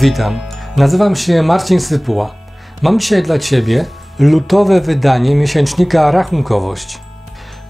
Witam, nazywam się Marcin Sypuła. Mam dzisiaj dla Ciebie lutowe wydanie miesięcznika Rachunkowość.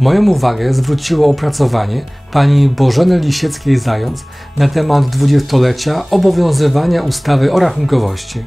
Moją uwagę zwróciło opracowanie pani Bożeny Lisieckiej-Zając na temat dwudziestolecia obowiązywania ustawy o rachunkowości.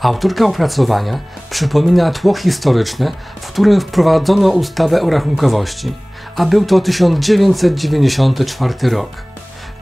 Autorka opracowania przypomina tło historyczne, w którym wprowadzono ustawę o rachunkowości, a był to 1994 rok.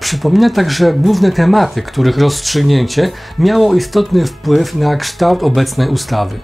Przypomina także główne tematy, których rozstrzygnięcie miało istotny wpływ na kształt obecnej ustawy.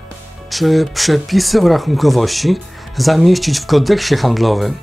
Czy przepisy o rachunkowości zamieścić w kodeksie handlowym,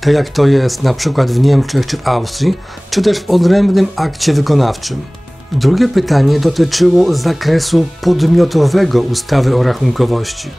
tak jak to jest na przykład w Niemczech czy w Austrii, czy też w odrębnym akcie wykonawczym? Drugie pytanie dotyczyło zakresu podmiotowego ustawy o rachunkowości.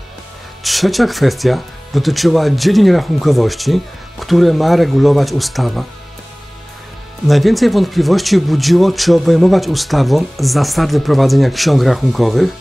Trzecia kwestia dotyczyła dziedzin rachunkowości, które ma regulować ustawa. Najwięcej wątpliwości budziło, czy obejmować ustawą zasady prowadzenia ksiąg rachunkowych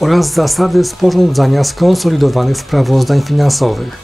oraz zasady sporządzania skonsolidowanych sprawozdań finansowych.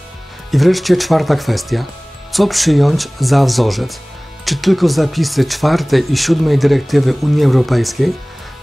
I wreszcie czwarta kwestia. Co przyjąć za wzorzec? Czy tylko zapisy czwartej i siódmej dyrektywy Unii Europejskiej,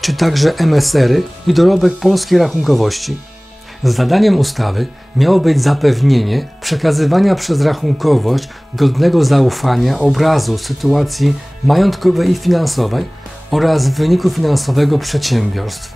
czy także MSR-y i dorobek polskiej rachunkowości? Zadaniem ustawy miało być zapewnienie przekazywania przez rachunkowość godnego zaufania obrazu sytuacji majątkowej i finansowej oraz wyniku finansowego przedsiębiorstw.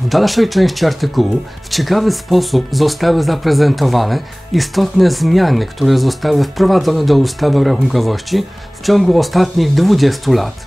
W dalszej części artykułu w ciekawy sposób zostały zaprezentowane istotne zmiany, które zostały wprowadzone do ustawy o rachunkowości w ciągu ostatnich 20 lat.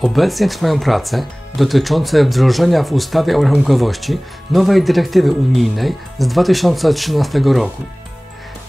Obecnie trwają prace dotyczące wdrożenia w ustawie o rachunkowości nowej dyrektywy unijnej z 2013 roku.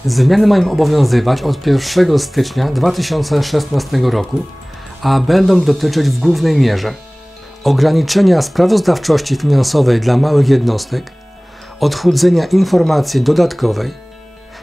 Zmiany mają obowiązywać od 1 stycznia 2016 roku, a będą dotyczyć w głównej mierze ograniczenia sprawozdawczości finansowej dla małych jednostek, odchudzenia informacji dodatkowej,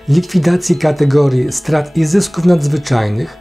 likwidacji kategorii strat i zysków nadzwyczajnych,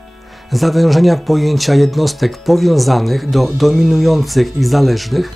zawężenia pojęcia jednostek powiązanych do dominujących i zależnych,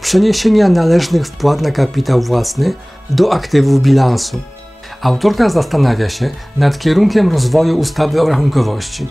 przeniesienia należnych wpłat na kapitał własny do aktywów bilansu. Autorka zastanawia się nad kierunkiem rozwoju ustawy o rachunkowości.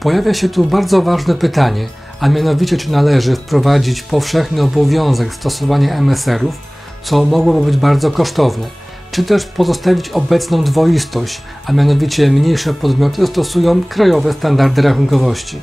Pojawia się tu bardzo ważne pytanie, a mianowicie czy należy wprowadzić powszechny obowiązek stosowania MSR-ów, co mogłoby być bardzo kosztowne, czy też pozostawić obecną dwoistość, a mianowicie mniejsze podmioty stosują krajowe standardy rachunkowości,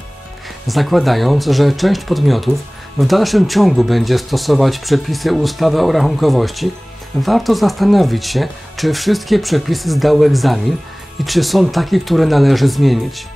zakładając, że część podmiotów w dalszym ciągu będzie stosować przepisy ustawy o rachunkowości, warto zastanowić się, czy wszystkie przepisy zdały egzamin i czy są takie, które należy zmienić.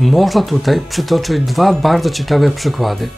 Można tutaj przytoczyć dwa bardzo ciekawe przykłady.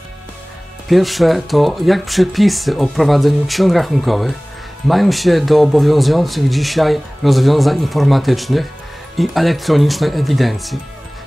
Pierwsze to jak przepisy o prowadzeniu ksiąg rachunkowych mają się do obowiązujących dzisiaj rozwiązań informatycznych i elektronicznej ewidencji.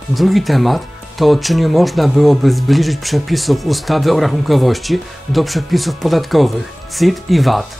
Drugi temat to czy nie można byłoby zbliżyć przepisów ustawy o rachunkowości do przepisów podatkowych CIT i VAT.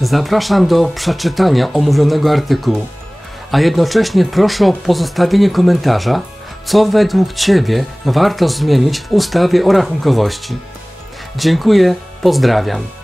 Zapraszam do przeczytania omówionego artykułu, a jednocześnie proszę o pozostawienie komentarza, co według Ciebie warto zmienić w ustawie o rachunkowości. Dziękuję, pozdrawiam.